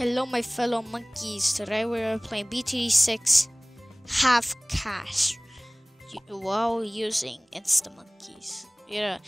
Hello, my fellow monkeys. Today we're playing BTD 6 Half Cash while using Insta Monkeys. Yeah,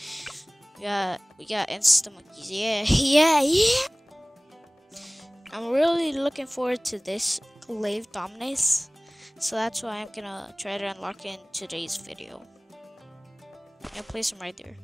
yeah, we got Insta Monkeys. Yeah, yeah, yeah. I'm really looking forward to this Glaive Dominus, so that's why I'm gonna try to unlock in today's video. I'll place him right there.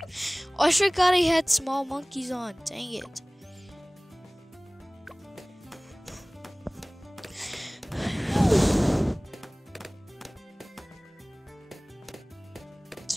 Oh, I forgot I had small monkeys on. Dang it.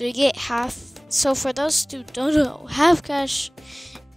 So you get half. So for those who don't know, half cash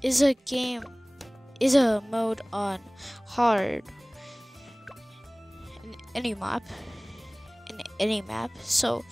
is a game, is a mode on hard in any map, in any map. So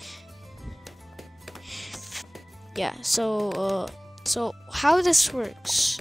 yeah. So uh, so how this works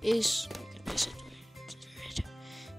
is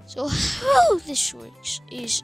so how this works is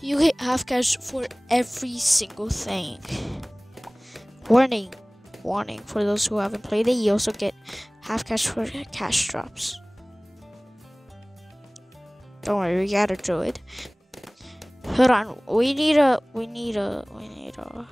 you get half cash for every single thing. Warning, warning for those who haven't played it. You also get half cash for cash drops. Don't worry, we gotta do it. Hold on, we need a, we need a, we need a.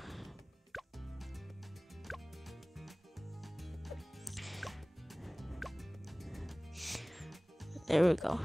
There we go.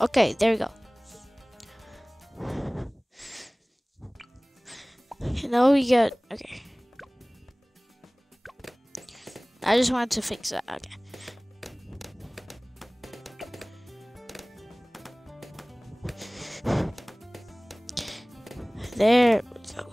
Okay, there we go. Now we get okay. I just wanted to fix that. Okay. There we go.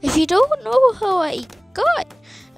if you don't know how I got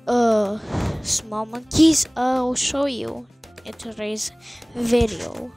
uh small monkeys, I'll show you in today's video.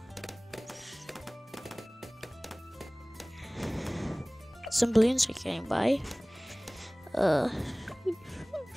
Some balloons are getting by. Uh,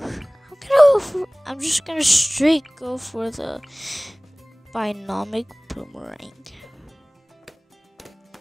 I'm gonna. I'm just gonna straight go for the bionic boomerang.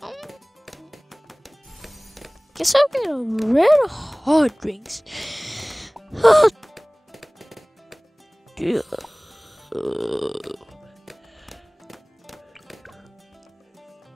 Um, guess I'll get a red hot rangs.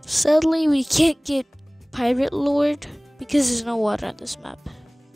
Sadly, we can't get Pirate Lord because there's no water on this map.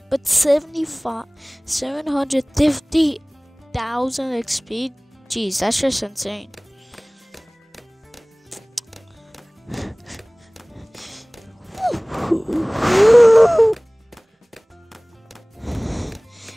But 75, 750,000 XP? Jeez, that's just insane.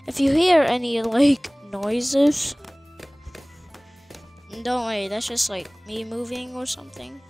if you hear any like noises, don't worry, that's just like me moving or something.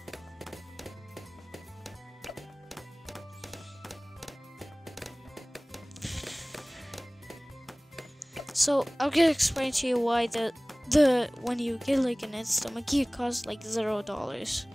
So I'm gonna explain to you why the the when you get like an monkey it costs like zero dollars.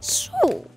So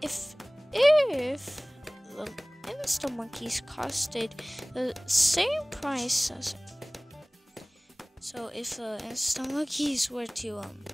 if if the instant monkeys costed the same price as so if uh, instant monkeys were to um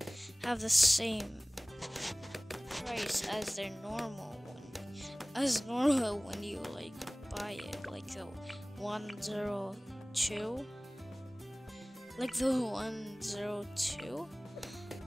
have the same price as their normal one as normal when you like buy it like the one zero two like the 102,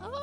um,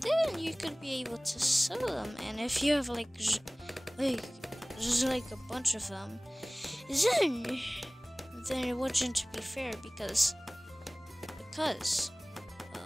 then you could be able to sell them. And if you have like, like, just like a bunch of them, then, then it wouldn't be fair because, because, uh,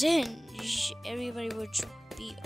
then everybody would be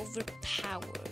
overpowered.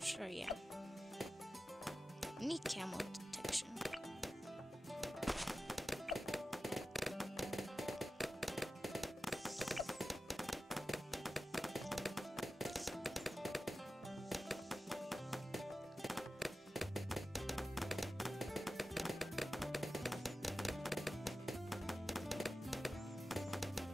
Sure, yeah. Need camel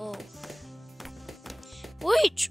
Oh. Wait!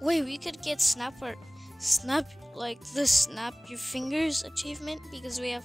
Wait, we could get snapper snap like the snap your fingers achievement because we have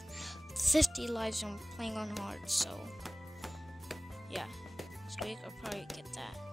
50 lives on playing on hard, so yeah. So we could probably get that.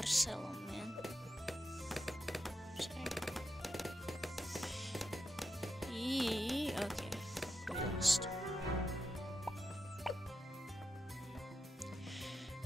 Sell 'em, man. Sorry. Yee, okay. Lost.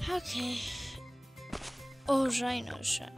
Okay. Oh, Rhino shot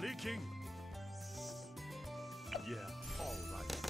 leaking. Yeah, all right.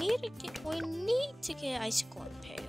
Need to get. We need to get icicle impale.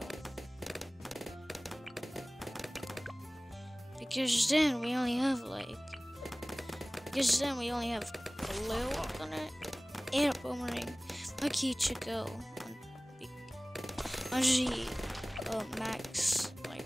Because then we only have like. Because then we only have a little on it and a boomerang. My key should go on. Uh, max like.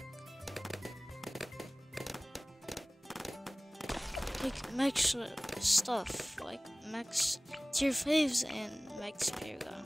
Like max stuff like max tier faves and max paragon.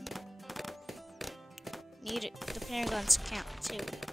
Need it. The paragons count too.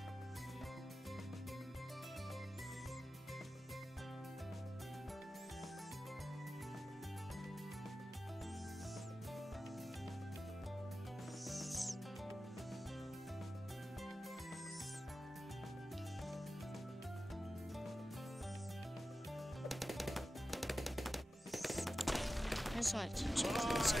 I just wanted to check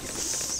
this.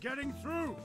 Getting through!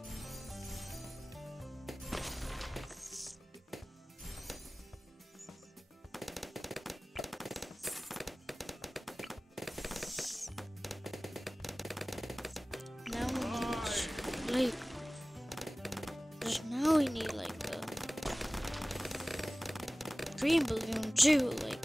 Green balloon too, like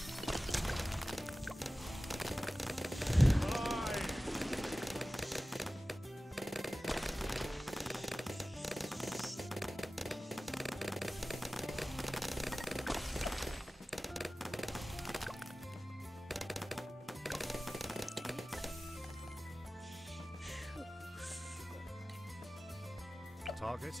target.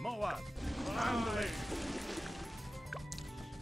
Moab.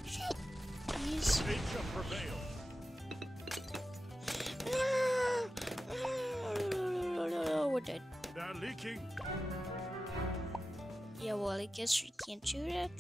Shit. Please. Nature prevail. They're leaking. Yeah, well, I guess we can't do that.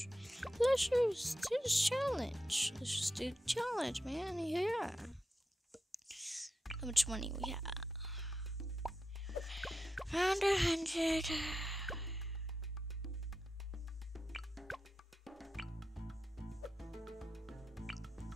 Let's just do this challenge. Let's just do the challenge, man. Yeah. Much money we have? Round a hundred.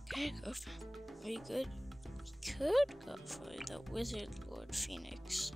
Okay, go for. We good. We could go for the Wizard Lord Phoenix.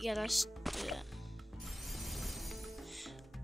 Yeah, let's do that.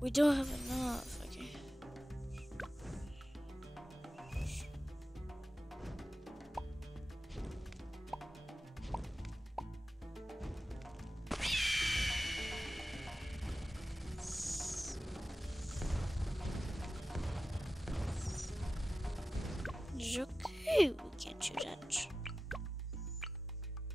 We don't have enough.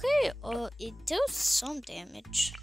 Okay, uh, it does some damage.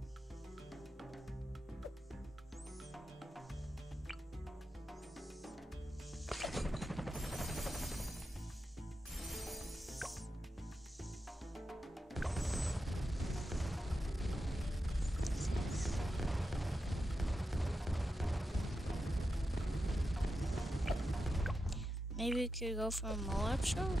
Maybe we could go for a Moab Shove?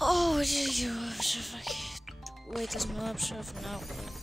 Oh, you have to fucking wait? Does Moab Shove not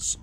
So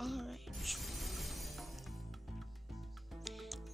Alright.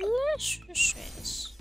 Let's just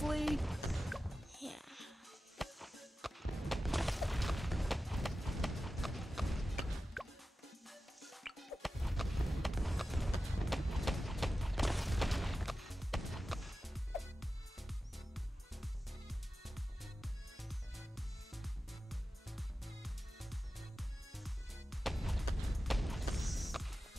Seriously?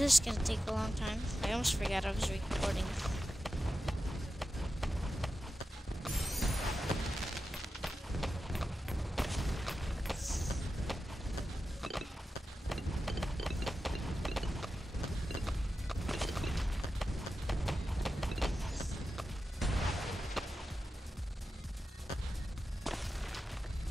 This is gonna take a long time. I almost forgot I was recording.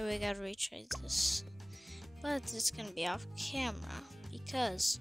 Okay, we gotta retry this. But it's gonna be off camera because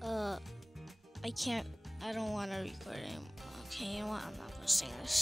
uh I can't I don't wanna record anymore. Okay, you know what? I'm not posting this.